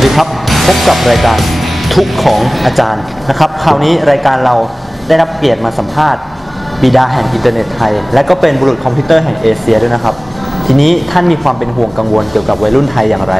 วัสดีครับ พบกับรายการทุกของอาจารย์นะครับคราวนี้รายการเราได้รับเกียรติมาสัมภาษณ์บิดาแห่งอินเทอร์เน็ตไทย และก็เป็นบุรุษคอมพิวเตอร์แห่งเอเชียด้วยนะครับ ทีนี้ท่านมีความเป็นห่วงกังวลเกี่ยวกับวัยรุ่นไทยอย่างไร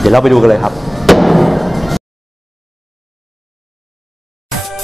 เดี๋ยวเราไปดูกันเลยครับ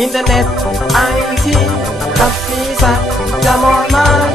อินเทอร์เน็ตไอทีกับสีสันจะมอนมาน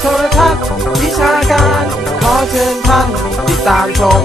โทรทัศน์วิชาการ ขอเชิญท่านติดตามชม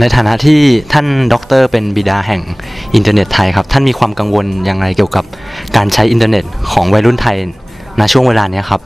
ในฐานะที่ท่านด็อกเตอร์เป็นบิดาแห่งอินเทอร์เน็ตไทยครับ ท่านมีความกังวลอย่างไรเกี่ยวกับการใช้อินเทอร์เน็ตของวัยรุ่นไทยณช่วงเวลานี้ครับ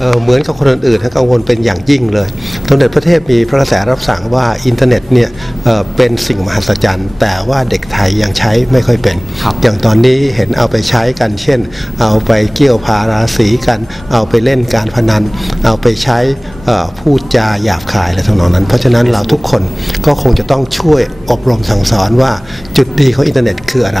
เอ่อเหมือนกับคนอื่นๆให้กังวลเป็นอย่างยิ่งเลยสมเด็จพระเทพมีพระกระแสรับสั่งว่าอินเทอร์เน็ตเนี่ยเอ่อเป็นสิ่งมหัศจรรย์ แต่ว่าเด็กไทยยังใช้ไม่ค่อยเป็นครับอย่างตอนนี้เห็นเอาไปใช้กัน เช่น เอาไปเกี่ยวพาราสีกัน เอาไปเล่นการพนัน เอาไปใช้เอ่อพูดจาหยาบคายอะไรทำนองนั้น เพราะฉะนั้นเราทุกคนก็คงจะต้องช่วยอบรมสั่งสอนว่าจุดดีของอินเทอร์เน็ตคืออะไร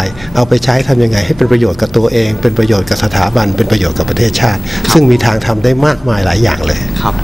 เอาไปใช้ทำยังไงให้เป็นประโยชน์กับตัวเอง เป็นประโยชน์กับสถาบัน เป็นประโยชน์กับประเทศชาติ ซึ่งมีทางทำได้มากมายหลายอย่างเลยครับ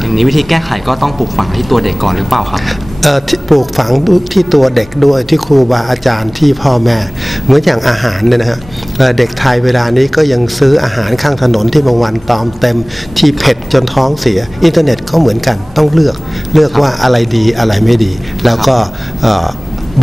อย่างนี้วิธีแก้ไขก็ต้องปลูกฝังที่ตัวเด็กก่อนหรือเปล่าครับเอ่อที่ปลูกฝังที่ตัวเด็กด้วยที่ครูบาอาจารย์ที่พ่อแม่ เหมือนอย่างอาหารเนี่ยนะฮะเอ่อเด็กไทยเวลานี้ก็ยังซื้ออาหารข้างถนนที่บางวันตอมเต็มที่เผ็ดจนท้องเสีย อินเทอร์เน็ตก็เหมือนกันต้องเลือกเลือกว่าอะไรดีอะไรไม่ดี แล้วก็เอ่อ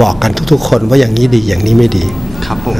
บอกกันทุกๆ คนว่าอย่างนี้ดีอย่างนี้ไม่ดีครับผม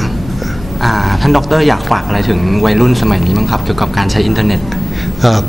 อ่าท่านด็อกเตอร์อยากฝากอะไรถึงวัยรุ่นสมัยนี้บ้างครับเกี่ยวกับการใช้อินเทอร์เน็ตเอ่อ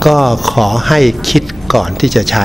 ก็ขอให้คิดก่อนที่จะใช้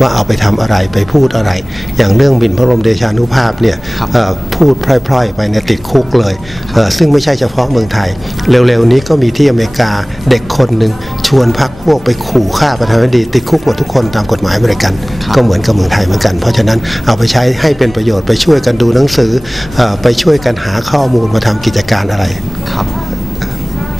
ว่าเอาไปทำอะไรไปพูดอะไร อย่างเรื่องหมิ่นพระบรมเดชานุภาพเนี่ยครับเอ่อพูดพร่อย ๆ ไปเนี่ยติดคุกเลยเอ่อซึ่งไม่ใช่เฉพาะเมืองไทย เร็วๆนี้ก็มีที่อเมริกาเด็กคนหนึ่งชวนพักพวกไปขู่ฆ่าประธานาธิบดี ติดคุกหมดทุกคนตามกฎหมายอเมริกันครับก็เหมือนกับเมืองไทยเหมือนกัน เพราะฉะนั้นเอาไปใช้ให้เป็นประโยชน์ไปช่วยกันดูหนังสือเอ่อไปช่วยกันหาข้อมูลมาทำกิจการอะไรครับครับ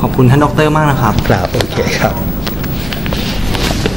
ขอบคุณท่านด็อกเตอร์มากนะครับ ครับโอเคครับ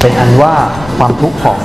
เป็นอันว่าความทุกข์ของ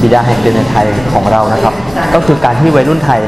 บิดาแห่งอินเทอร์เน็ตไทยของเรานะครับ ก็คือการที่วัยรุ่นไทย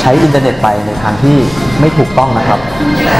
ใช้อินเทอร์เน็ตไปในทางที่ไม่ถูกต้องนะครับ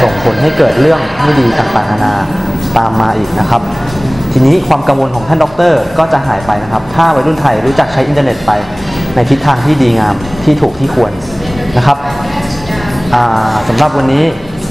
ส่งผลให้เกิดเรื่องไม่ดีต่างๆนานาตามมาอีกนะครับ ทีนี้ความกังวลของท่านด็อกเตอร์ก็จะหายไปนะครับ ถ้าวัยรุ่นไทยรู้จักใช้อินเทอร์เน็ตไป ในทิศทางที่ดีงามที่ถูกที่ควรนะครับอ่าสำหรับวันนี้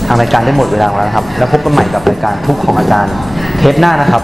ทางรายการได้หมดเวลาแล้วครับ แล้วพบกันใหม่กับรายการทุกของอาจารย์ เทปหน้านะครับ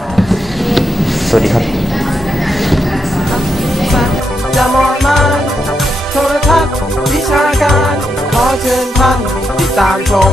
สวัสดีครับจะมอนมานโทรทัศน์วิชาการ ขอเชิญท่านติดตามชม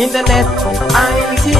อินเทอร์เน็ตไอที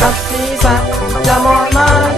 กับสีสันจะมอนมาน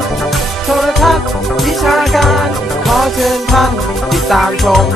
โทรทัศน์วิชาการ ขอเชิญท่านติดตามชม